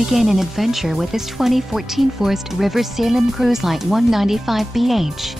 Begin an adventure with this 2014 Forest River Salem Cruise Lite 195BH.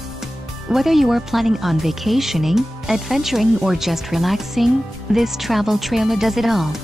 Whether you are planning on vacationing, adventuring or just relaxing, this travel trailer does it all.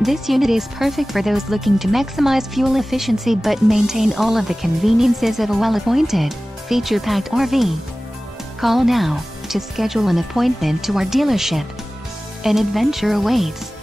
This unit is perfect for those looking to maximize fuel efficiency but maintain all of the conveniences of a well-appointed, feature-packed RV. Call now to schedule an appointment to our dealership. An adventure awaits.